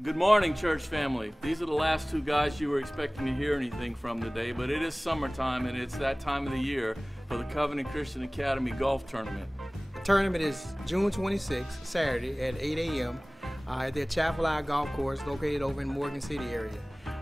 Good morning, church family. These are the last two guys you were expecting to hear anything from today, but it is summertime and it's that time of the year for the Covenant Christian Academy Golf Tournament. The tournament is June 26th, Saturday at 8 a.m. Uh, at the Atchafalaya Golf Course located over in Morgan City area.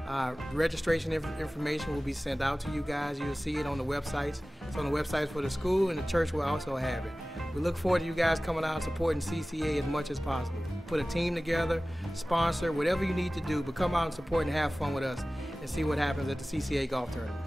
Uh, registration inf information will be sent out to you guys. You'll see it on the websites. It's on the websites for the school and the church will also have it. We look forward to you guys coming out and supporting CCA as much as possible. Put a team together, sponsor, whatever you need to do, but come out and support and have fun with us and see what happens at the CCA Golf Tournament.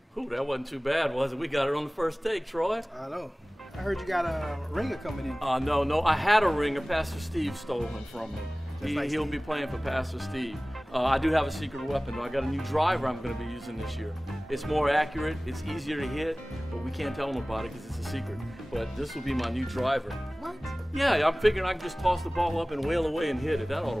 Ooh, that wasn't too bad, was it? We got it on the first take, Troy. I know. I heard you got a ringer coming in. Uh, no, no, I had a ringer. Pastor Steve stole him from me. Just He, like he'll be playing for Pastor Steve. Uh, I do have a secret weapon, though. I got a new driver I'm going to be using this year. It's more accurate, it's easier to hit, but we can't tell them about it because it's a secret. But this will be my new driver. What? Yeah, I'm figuring I can just toss the ball up and whale away and hit it. That ought to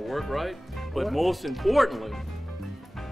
work, right? But What? most importantly,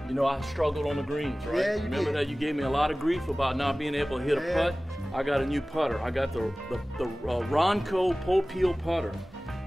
you know, I struggled on the greens, right? Yeah, you Remember did. that you gave me a lot of grief about not being able to hit a putt? I got a new putter. I got the the, the uh, Ronco Popeil putter.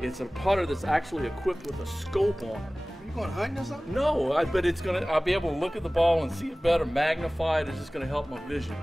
It's a putter that's actually equipped with a scope on it. Are you going hunting or something? No, I, but it's gonna. I'll be able to look at the ball and see it better, magnify it. It's just gonna help my vision.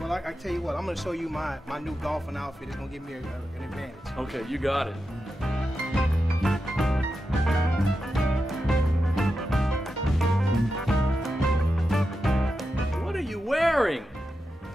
Well, I, I tell you what, I'm going to show you my, my new golfing outfit. It's going to give me a- an advantage. Okay, you got it. What are you wearing?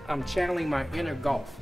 I'm channeling my inner golf.